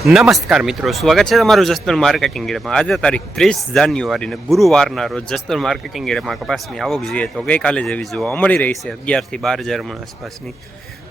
નમસ્કાર મિત્રો સ્વાગત છે તમારું જસદણ માર્કેટિંગ એડમાં આજે તારીખ ત્રીસ જાન્યુઆરીને ગુરુવારના રોજ જસ્તન માર્કેટિંગ એડમાં કપાસની આવક જોઈએ તો ગઈકાલે જેવી જોવા મળી રહી છે અગિયારથી બાર હજાર આસપાસની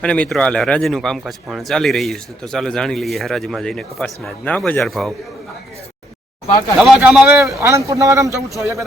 અને મિત્રો હાલ હરાજીનું કામકાજ પણ ચાલી રહ્યું છે તો ચાલો જાણી લઈએ હરાજીમાં જઈને કપાસના આજના બજાર ભાવ નવા ગામ આવે આણંદપુર નવા ગામ ચૌદસો એક બે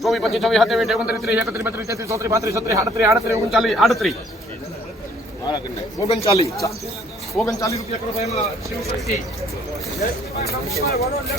ચોવીસ પચીસ ચોવીસ ત્રીસ એકત્રીસ બત્રીસ તેત્રીસ ચોત્રીસ પાંત્રીસ છત્રીસ આડત્રીસ આડત્રીસ ઓગણચાલીસ ઓગણચાલીસ રૂપિયા કરો તો એમાં શિવશક્તિ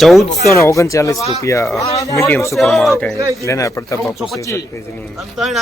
ચૌદસો ને ઓગણચાલીસ રૂપિયા મીડિયમ સુપર માર્કેટ લેનાર પ્રતાપ બાપુ.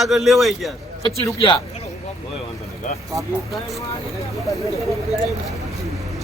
આગળ લેવાય ગયા. પચીસ રૂપિયા.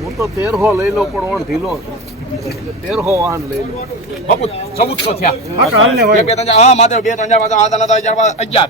હું તો તેરહો લઈ લો પણ ઓણ ઢીલો તેરહો વાહન લઈ લો. બપુ ચૌદસો થયા. બે ત્રણ હા માધવ બે ત્રણ હજાર અગિયાર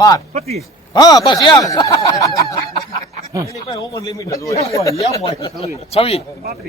બાર. પચીસ. હા બસ એમ. એની પાસે ઓવર લિમિટ જ હોય. છવ્વીસ.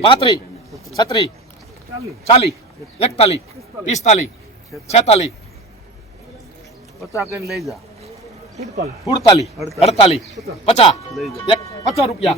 પાંત્રીસ છત્રીસ ચાલીસ એકતાલીસ પિસ્તાલીસ છેતાલીસ પચાસ કઈ લઈ જા. સુડતાલીસ અડતાલીસ પચાસ એક પચાસ રૂપિયા.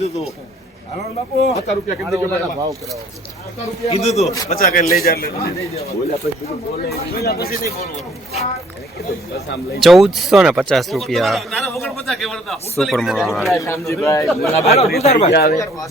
કીધું તું પચાસ કઈ લઈ ચૌદસો ને પચાસ રૂપિયા. સુપર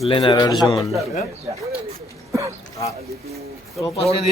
લેનાર અર્જુન.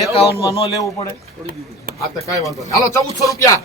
એકાવનમાં ન લેવું પડે. હાલો ચૌદસો રૂપિયા.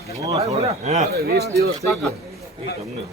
વીસ દિવસ થઈ ગયા. તમે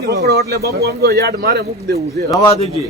પકડો એટલે બાપુ આમ યાદ મારે મૂકી દેવું છે રવા દેજી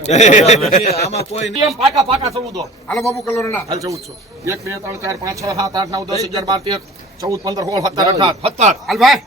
આમાં કોઈ એમ પાકા પાકા ચૌદો હાલો બાપુ કલર ના ચૌદ છો એક બે ત્રણ ચાર પાંચ છ સાત આઠ નવ દસ અગિયાર બાર તેર ચૌદ પંદર સોળ સત્તર અઢાર સત્તર હાલ ભાઈ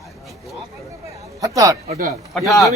સત્તર અઢાર અઢાર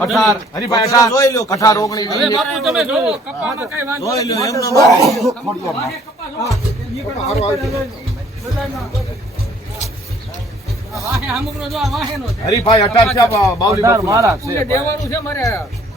અઢાર હરીભાઈ અઢાર જોઈ લો. અઢાર ઓગણીસ વીસ. જોઈ લો એમના માટે હરીભાઈ અઢાર છે બાવલી અઢાર બાપુ મારા છે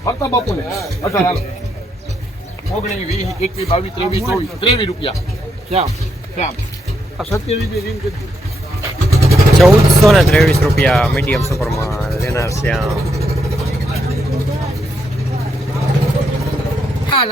ફક્ત બાપુ ને અઢાર હાલો. ઓગણીસ વીસ એકવીસ બાવીસ ત્રેવીસ ચોવીસ. ત્રેવીસ રૂપિયા. શ્યામ શ્યામ. આ સત્યાવીસ રીમ કરી ચૌદસો ને ત્રેવીસ રૂપિયા મીડિયમ સુપરમાં લેનાર શ્યામ.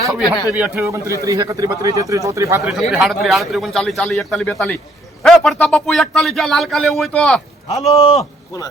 છવ્વીસ સત્યાવીસ અઠ્યાવીસ ઓગણત્રીસ ત્રીસ એકત્રીસ બત્રીસ તેત્રીસ ચોત્રીસ પાંત્રીસ છત્રીસ આડત્રીસ આડત્રીસ ઓગણચાલીસ ચાલીસ એકતાલીસ બેતાલીસ. એ પડતા બાપુ એકતાલીસ જ્યાં લાલકા લેવું હોય તો. હાલો. કોના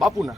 બાપુના.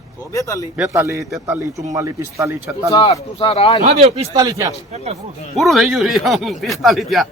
બેતાલી. તેતાલી ચુમ્માલી પિસ્તાલી છતાલી. છેતાલીસ તુષાર થયા. પૂરું થઈ ગયું પિસ્તાલીસ થયા.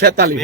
છેતાલીસ?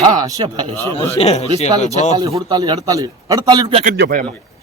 હા હશે ભાઈ હશે, હશે. પિસ્તાલીસ છેતાલીસ સુડતાલીસ અડતાલીસ અડતાલીસ રૂપિયા કરી દો ભાઈ એમાં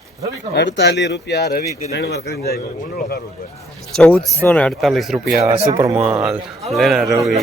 અડતાલીસ રૂપિયા રવિ કરી કરીને જાય ચૌદસો ને અડતાલીસ રૂપિયા સુપરમાં લેનાર રવિ.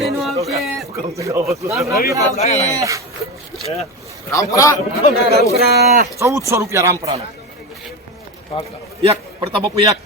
ચૌદસો રૂપિયા રામપરા એક પડતા બપુ એક.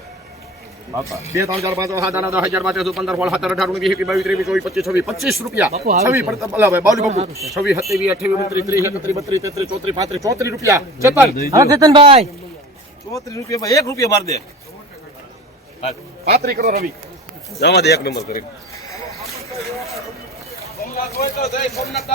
બે ત્રણ ચાર પાંચ સાત આઠ નવ, દસ હજાર ચૌદ પંદર સોળ સત્તર અઢાર વીસ એકવીસ બાવીસ ત્રેવીસ ચોવીસ પચીસ છવ્વીસ પચીસ રૂપિયા. છવ્વીસ પડતા ભલા ભાઈ બાવલી બાપુ. છવ્વીસ સત્યાવીસ અઠ્યાવીસ ઓગણત્રીસ ત્રીસ એકત્રીસ બત્રીસ તેત્રીસ ચોત્રીસ પાંત્રીસ ચોત્રીસ રૂપિયા. ચેતન. ચોત્રીસ રૂપિયા એક રૂપિયા માર દે. પાંત્રીસ કરો રવિ. જવા દે એક નંબર કરી.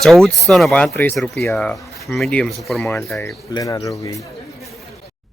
ચૌદસો ને પાંત્રીસ રૂપિયા મીડિયમ સુપરમાં ટાઈપ લેનાર રવિ.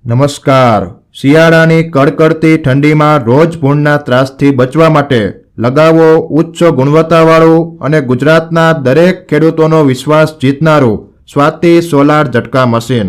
નમસ્કાર. શિયાળાની કડકડતી ઠંડીમાં રોજ ભૂણના ત્રાસથી બચવા માટે લગાવો ઉચ્ચ ગુણવત્તાવાળું અને ગુજરાતના દરેક ખેડૂતોનો વિશ્વાસ જીતનારું સ્વાતિ સોલાર ઝટકા મશીન.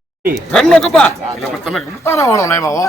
ઘરનો કપા. તમે ઉતારા વાળો લાવ્યા હો.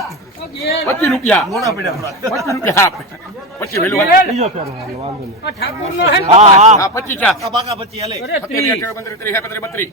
પચીસ રૂપિયા. પચીસ રૂપિયા આપે. પચીસ વેલું પચીસ પછી બત્રીસ.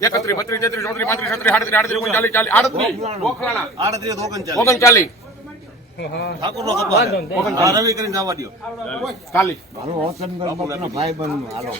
એકત્રીસ બત્રીસ તેત્રીસ ચોત્રીસ પાંત્રીસ છત્રીસ આડત્રીસ આડત્રીસ ઓગણચાલીસ ચાલીસ આડત્રીસ આડત્રીસ ઓગણચાલીસ. ઓગણચાલીસ. ઠાકોર નો કપાસ આ રવિ કરીને જવા ચાલીસ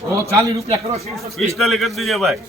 ઓ, ચાલીસ રૂપિયા કરો શિવશક્તિ. પિસ્તાલીસ કરી દીજે ભાઈ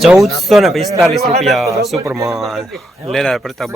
ચૌદસો ને પિસ્તાલીસ રૂપિયા સુપરમાલ લેનાર પ્રતાપ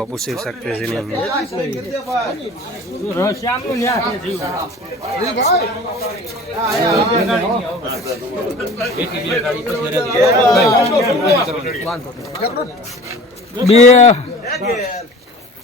શક્તિજીની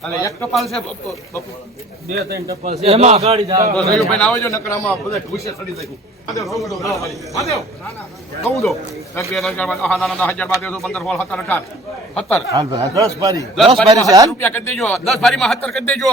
અને એક ટપાલ છે બપુ બપુ. તો રહીલુભાઈ ને આવજો નકર આમાં બધા ભૂસે સડી જાય. આદેવ, સૌદો, ના ભાઈ. આદેવ. સૌદો. એક, બે, ત્રણ, ચાર, પાંચ, છ, સાત, આઠ, નવ, દસ, અગિયાર, બાર, તેર, ચૌદ, પંદર, સોળ, સત્તર, અઢાર. સત્તર. દસ બારી દસ ભારીમાં સત્તર રૂપિયા કરી દેજો. દસ ભારીમાં સત્તર કરી દેજો.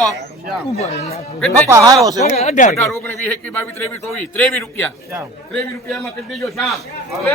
કરી દેજો. કપા હારો છે. અઢાર, ઓગણીસ, વીસ, એકવીસ, બાવીસ, ત્રેવીસ, ચોવીસ. ત્રેવીસ રૂપિયા. ત્રેવીસ રૂપિયામાં કરી દેજો શ્યામ. હવે?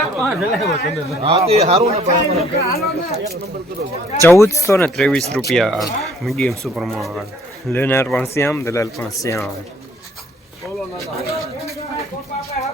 હા તે હારું ને ચૌદસો ને ત્રેવીસ રૂપિયા મીડિયમ સુપરમાલ લેનાર પણ શ્યામ દલાલ પણ શ્યામ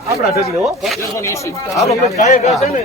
આપડા ઢગલે ભાઈ ભાઈ ને એંસી. હાલો પછી કાંઈ ભાઈ છે ને.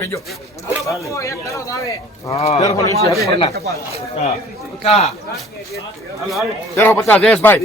તેરસો પચાસ. પચાસ જયેશભાઈ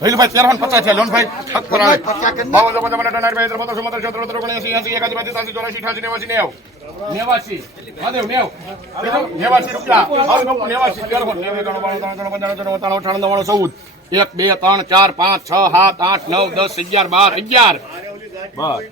ભાઈ તેરસો પચાસ છે લોનભાઈ સત્તર આવે. બાવન, ચોપન, નેવાસી, મહાદેવ, નેવું. રૂપિયા. અઠાણું, ચૌદ. એક બે ત્રણ ચાર પાંચ છ સાત આઠ નવ દસ અગિયાર બાર અગિયાર.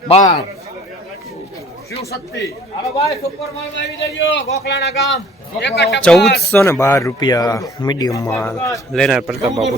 બાર. ચૌદસો ને બાર રૂપિયા મીડિયમ માલ લેનાર પ્રતાપ બાપુ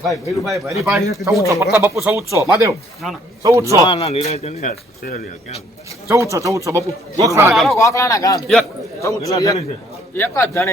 શિવ શક્તિજીની હરિભાઈ ચૌદસો પ્રતાપ બાપુ ચૌદસો. મહાદેવ ચૌદસો. ના ના નિરાય નહીં આ છે નહીં આ કેમ? ચૌદસો ચૌદસો બાપુ. ગોખલાના ગામ. એક. ચૌદસો એક જણી છે.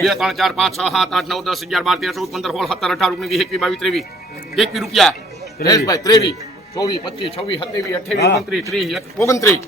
બે ત્રણ ચાર પાંચ છ સાત આઠ નવ દસ અગિયાર બાર તેર ચૌદ પંદર સોળ સત્તર અઢાર ઓગણીસ વીસ એકવીસ બાવીસ ત્રેવીસ. એકવીસ રૂપિયા. રેશભાઈ ત્રેવીસ. ચોવીસ પચીસ છવ્વીસ સત્યાવીસ અઠ્યાવીસ ઓગણત્રીસ ત્રીસ ઓગણત્રીસ.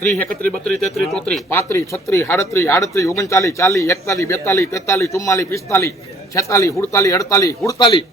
ત્રીસ. એકત્રીસ બત્રીસ તેત્રીસ ચોત્રીસ પાંત્રીસ છત્રીસ સાડત્રીસ આડત્રીસ ઓગણચાલીસ ચાલીસ એકતાલીસ બેતાલીસ તેતાલીસ ચુમ્માલીસ પિસ્તાલીસ છેતાલીસ હુડતાલીસ અડતાલીસ હુડતાલીસ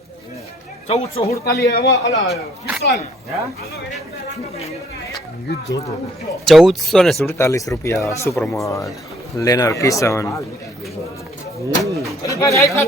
ચૌદસો ને સુડતાલીસ રૂપિયા સુપ્રમાન લેનાર કિસાન.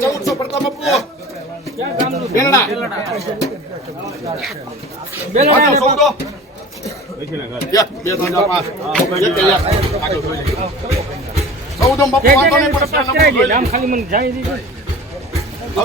ચૌદસો પ્રતાપ બાપુ. બેલડા.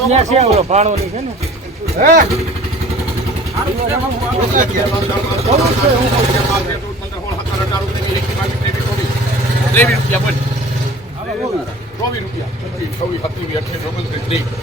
મહાદેવ જોઈ જોઈ. હે?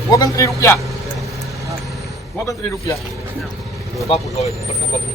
ઓગણત્રીસ રૂપિયા ઓગણત્રીસ રૂપિયા બાપુ જોવે બાપુ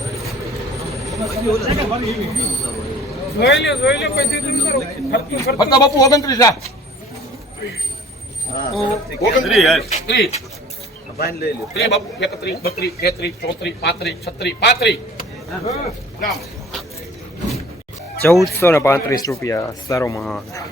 ફરતા બાપુ ઓગણત્રીસ આ ઓગણત્રીસ યાર ત્રીસ ભાઈ લઈ લો બાપુ ચૌદસો ને પાંત્રીસ રૂપિયા સારો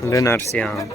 લેનાર શ્યામ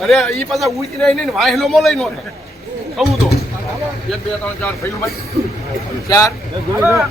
અરે ઈ પાછા ઉચી રહી નહીં વાહેલો મો લઈ નો કહું તો એક બે ત્રણ ચાર ફેલું ભાઈ ચાર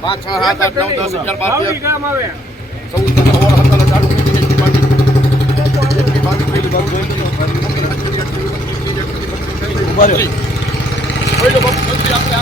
પાંચ છ સાત આઠ નવ દસ અગિયાર બાર ચૌદ પંદર સોળ સત્તર અઢાર ઓગણીસ વીસ એકવીસ બાવીસ એકવીસ બાવીસ ત્રેવીસ ચોવીસ પચીસ પહેલો બાપુ જલ્દી આપણે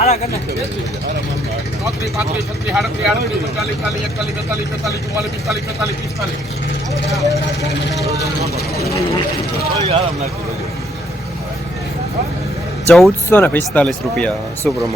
આવે ચોત્રીસ પાંત્રીસ છત્રીસ આડત્રીસ આડત્રીસ ઓગણચાલીસ ચાલીસ એકતાલીસ બેતાલીસ બેતાલીસ ચુમ્માલીસ પિસ્તાલીસ પેતાલીસ પિસ્તાલીસ ચૌદસો ને પિસ્તાલીસ રૂપિયા આપણે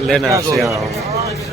જીવ નાખીએ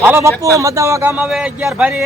હાલો બાપુ મદાવા ગામ આવે અગિયાર ભારી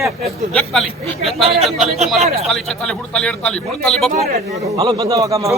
હાલો મદાવા ગામ આવે.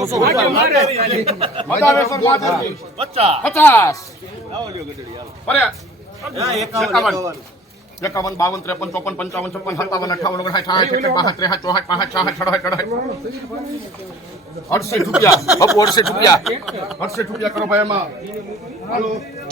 પચાસ. પચાસ. એકાવન. એકાવન. બાવન ત્રેપન ચોપન પંચાવન છપ્પન સત્તાવન અઠાવન ઓગણસાઠ સાઠ એકસઠ બાસઠ ત્રેસઠ ચોસઠ પાસઠ છાસઠ સડસઠ અડસઠ. અડસઠ રૂપિયા. બાપુ અડસઠ રૂપિયા. અડસઠ રૂપિયા કરો ભાઈ એમાં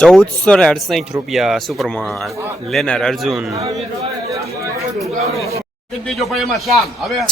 ચૌદસો ને અડસઠ રૂપિયા સુપરમાન લેનાર અર્જુન.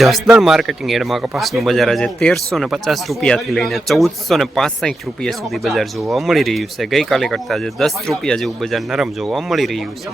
જસદણ માર્કેટિંગ એડમાં કપાસનું બજાર આજે તેરસો ને પચાસ રૂપિયાથી લઈને ચૌદસો ને પાંસઠ રૂપિયા સુધી બજાર જોવા મળી રહ્યું છે. ગઈકાલે કરતાં આજે દસ રૂપિયા જેવું બજાર નરમ જોવા મળી રહ્યું છે.